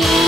Bye.